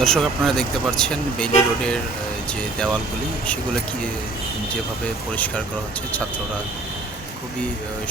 দর্শক, আপনারা দেখতে পাচ্ছেন বেইলি রোডের যে দেওয়ালগুলি, সেগুলো কি যেভাবে পরিষ্কার করা হচ্ছে, ছাত্ররা খুবই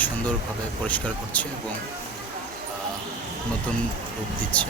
সুন্দরভাবে পরিষ্কার করছে এবং নতুন রূপ দিচ্ছে।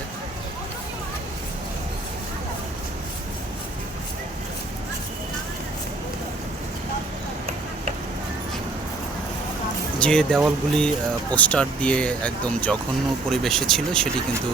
যে দেওয়ালগুলি পোস্টার দিয়ে একদম জঘন্য পরিবেশে ছিল, সেটি কিন্তু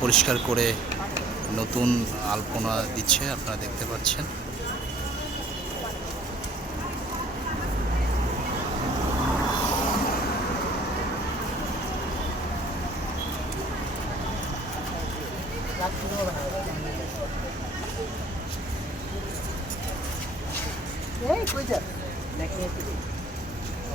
পরিষ্কার করে নতুন আলপনা দিচ্ছে আপনারা দেখতে পাচ্ছেন।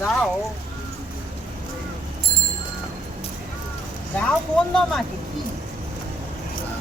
দাও। দাও কোন নাম আছে কি?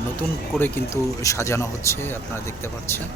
নতুন করে কিন্তু সাজানো হচ্ছে আপনারা দেখতে পাচ্ছেন।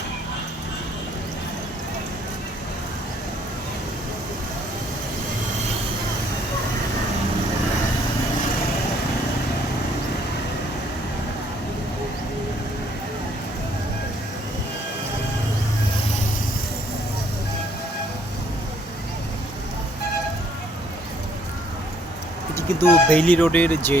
কিন্তু বেইলি রোডের যে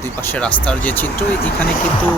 দুই পাশে রাস্তার যে চিত্র, এখানে কিন্তু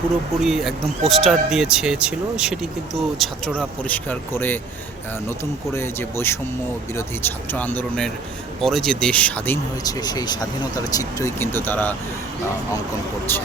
পুরোপুরি একদম পোস্টার দিয়েছে ছিল সেটি কিন্তু ছাত্ররা পরিষ্কার করে নতুন করে যে বৈষম্য বিরোধী ছাত্র আন্দোলনের পরে যে দেশ স্বাধীন হয়েছে, সেই স্বাধীনতার চিত্রই কিন্তু তারা অঙ্কন করছে।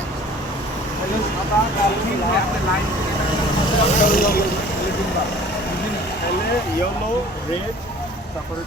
তারপরে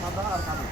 সাদা আর কালো।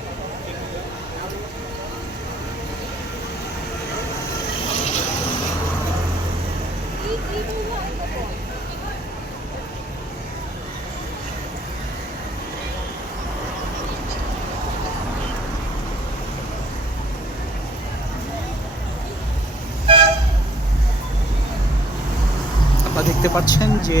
দেখতে পাচ্ছেন যে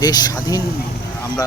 দেশ স্বাধীন আমরা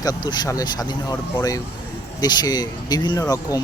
একাত্তর সালে স্বাধীন হওয়ার পরে দেশে বিভিন্ন রকম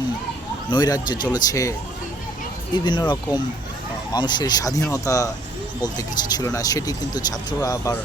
নৈরাজ্য চলেছে, বিভিন্ন রকম মানুষের স্বাধীনতা বলতে কিছু ছিল না। সেটি কিন্তু ছাত্ররা আবার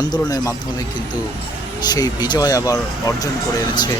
আন্দোলনের মাধ্যমে কিন্তু সেই বিজয় আবার অর্জন করে এনেছে।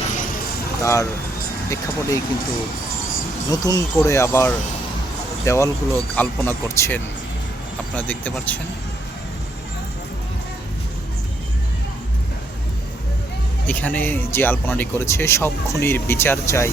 তার প্রেক্ষাপটেই কিন্তু নতুন করে আবার দেওয়ালগুলো কল্পনা করছেন। আপনারা দেখতে পাচ্ছেন? এখানে যে আলপনাটি করেছে সব খুনির বিচার চাই।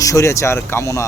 স্বৈরাচার কামনা